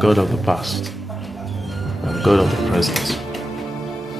God of the past. You God of the present.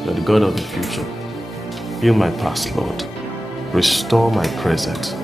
You the God of the future. Heal my past, Lord. Restore my present.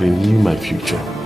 Renew my future.